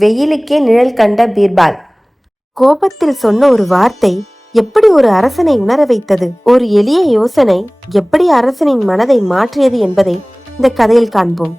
வெயிலுக்கே நிழல் கண்ட பீர்பால். கோபத்தில் சொன்ன ஒரு வார்த்தை எப்படி ஒரு அரசனை உணர வைத்தது? ஒரு எளிய யோசனை எப்படி அரசனின் மனதை மாற்றியது என்பதை இந்த கதையில் காண்போம்.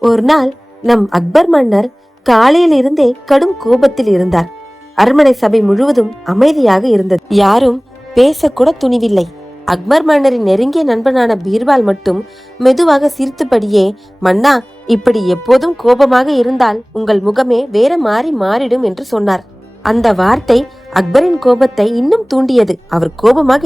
ஒரு நாள் நம் அக்பர் மன்னர் காலையில் இருந்தே கடும் கோபத்தில் இருந்தார். அரண்மனை சபை முழுவதும் அமைதியாக இருந்தது. யாரும் பேசக்கூட துணிவில்லை. அக்பர் மன்னரின் நெருங்கிய நண்பனான பீர்பால் மட்டும் மெதுவாக சிரித்தபடியே மன்னா இப்படி எப்போதும் கோபமாக இருந்தால் உங்கள் முகமே வேற மாறி மாறிடும் என்று சொன்னார். அந்த வார்த்தை அக்பரின் கோபத்தை இன்னும் தூண்டியது. அவர் கோபமாக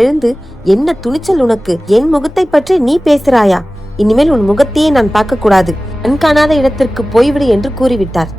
எழுந்து என்ன துணிச்சல் உனக்கு? என் முகத்தை பற்றி நீ பேசுறாயா? இனிமேல் உன் முகத்தையே நான் பார்க்க கூடாது கண்காணாத இடத்திற்கு போய்விடு என்று கூறிவிட்டார்.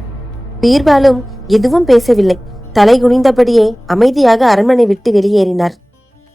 பீர்பாலும் எதுவும் பேசவில்லை. தலை குனிந்தபடியே அமைதியாக அரண்மனை விட்டு வெளியேறினார்.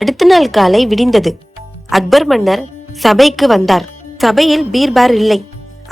அடுத்த நாள் காலை விடிந்தது. அக்பர் மன்னர் சபைக்கு வந்தார். சபையில் பீர்பார் இல்லை.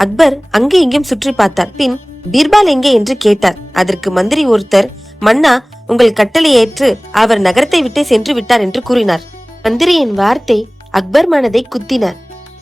அக்பர் அங்கே இங்கும் சுற்றி பார்த்தார். பின் பீர்பால் எங்கே என்று கேட்டார். அதற்கு மந்திரி ஒருத்தர் மன்னா உங்கள் கட்டளை ஏற்று அவர் நகரத்தை விட்டே சென்று விட்டார் என்று கூறினார். மந்திரியின் வார்த்தை அக்பர் மனதை குத்தினார்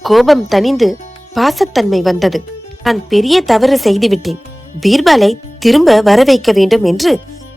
கோபம் தணிந்து பாசத்தன்மை வந்தது. நான் பெரிய தவறு செய்துவிட்டேன். பீர்பாலை திரும்ப வர வைக்க வேண்டும் என்று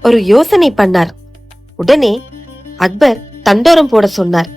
ஒரு யோசனை பண்ணார். உடனே அக்பர் தண்டோரம் போட சொன்னார்.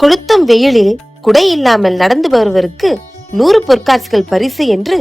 கொளுத்தம் வெயிலில் குடை இல்லாமல் நடந்து வருவருக்கு நூறு பொற்காசுகள் பரிசு என்று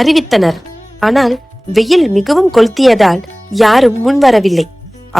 அறிவித்தனர். ஆனால் வெயில் மிகவும் கொளுத்தியதால் யாரும் முன்வரவில்லை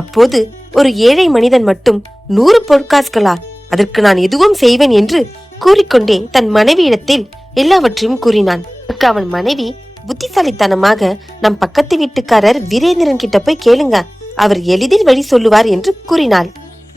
அப்போது ஒரு ஏழை மனிதன் மட்டும் நூறு பொற்காசுகளா அதற்கு நான் எதுவும் செய்வேன் என்று கூறிக்கொண்டே தன் மனைவியிடத்தில் எல்லாவற்றையும் கூறினான். அவன் மனைவி புத்திசாலித்தனமாக நம் பக்கத்து வீட்டுக்காரர் வீரேந்திரன் கிட்ட போய் கேளுங்க அவர் எளிதில் வழி சொல்லுவார் என்று கூறினாள்.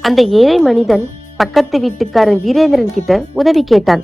அந்த ஏழை மனிதன் பக்கத்து வீட்டுக்காரன் வீரேந்திரன் கிட்ட உதவி கேட்டான்.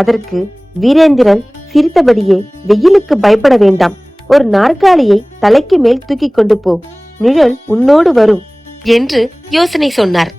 அதற்கு வீரேந்திரன் சிரித்தபடியே வெயிலுக்கு பயப்பட வேண்டாம். ஒரு நாற்காலியை தலைக்கு மேல் தூக்கி கொண்டு போ. நிழல் உன்னோடு வரும் என்று யோசனை சொன்னார்.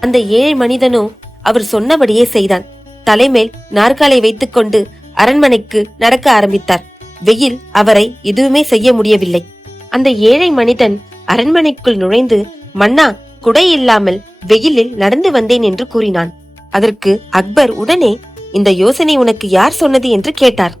அந்த ஏழை மனிதனோ அவர் சொன்னபடியே செய்தான். தலைமேல் நாற்காலை வைத்துக்கொண்டு அரண்மனைக்கு நடக்க ஆரம்பித்தார். வெயில் அவரை எதுவுமே செய்ய முடியவில்லை. அந்த ஏழை மனிதன் அரண்மனைக்குள் நுழைந்து மன்னா குடை இல்லாமல் வெயிலில் நடந்து வந்தேன் என்று கூறினான். அதற்கு அக்பர் உடனே இந்த யோசனை உனக்கு யார் சொன்னது என்று கேட்டார்.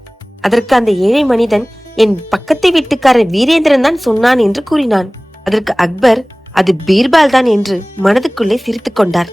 அதற்கு அந்த ஏழை மனிதன் என் பக்கத்தை வீட்டுக்காரர் வீரேந்திரன் தான் சொன்னான் என்று கூறினான். அதற்கு அக்பர் அது பீர்பால் தான் என்று மனதுக்குள்ளே சிரித்துக் கொண்டார்.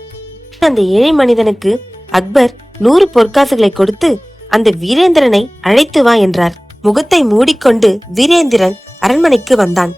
அந்த ஏழை மனிதனுக்கு அக்பர் நூறு பொற்காசுகளை கொடுத்து அந்த வீரேந்திரனை அழைத்து வா என்றார். முகத்தை மூடிக்கொண்டு வீரேந்திரன் அரண்மனைக்கு வந்தான்.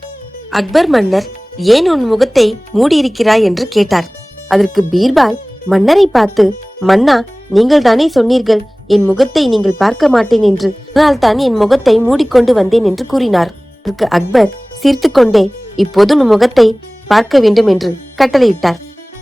அக்பர் மன்னர் ஏன் உன் முகத்தை மூடியிருக்கிறாய் என்று கேட்டார். அதற்கு பீர்பால் மன்னரை பார்த்து மன்னா நீங்கள் தானே சொன்னீர்கள் என் முகத்தை நீங்கள் பார்க்க மாட்டேன் என்று. அதனால் தான் என் முகத்தை மூடிக்கொண்டு வந்தேன் என்று கூறினார். அதற்கு அக்பர் சிரித்துக்கொண்டே இப்போது உன் முகத்தை பார்க்க வேண்டும் என்று கட்டளையிட்டார்.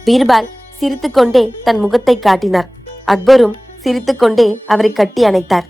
பீர்பால் சிரித்துக்கொண்டே தன் முகத்தை காட்டினார். அக்பரும் சிரித்துக்கொண்டே அவரை கட்டி அணைத்தார்.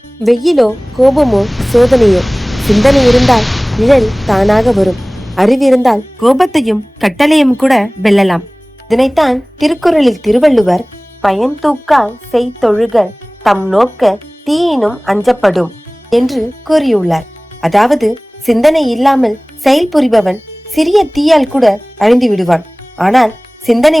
வெயிலோ கோபமோ சோதனையோ சிந்தனை இருந்தால் நிழல் தானாக வரும். அறிவிருந்தால் கோபத்தையும் கட்டளையும் கூட வெல்லலாம். இதனைத்தான் திருக்குறளில் திருவள்ளுவர் பயன் தூக்கால் செய்தொழுக தம் நோக்க தீயினும் அஞ்சப்படும் என்று கூறியுள்ளார். அதாவது சிந்தனை இல்லாமல் செயல்புரிபவன் சிறிய தீயால் கூட அழிந்து விடுவான். ஆனால் சிந்தனை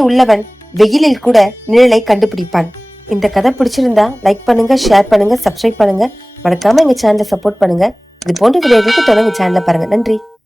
உள்ளவன் வெயிலில் கூட நிழலை கண்டுபிடிப்பான். இந்த கதை பிடிச்சிருந்தா லைக் பண்ணுங்க ஷேர் பண்ணுங்க சப்ஸ்கிரைப் பண்ணுங்க. மறக்காம எங்க சேனலை சப்போர்ட் பண்ணுங்க. இது போன்ற வீடியோக்களுக்கு தொடர்ந்து சேனலை பாருங்க. நன்றி.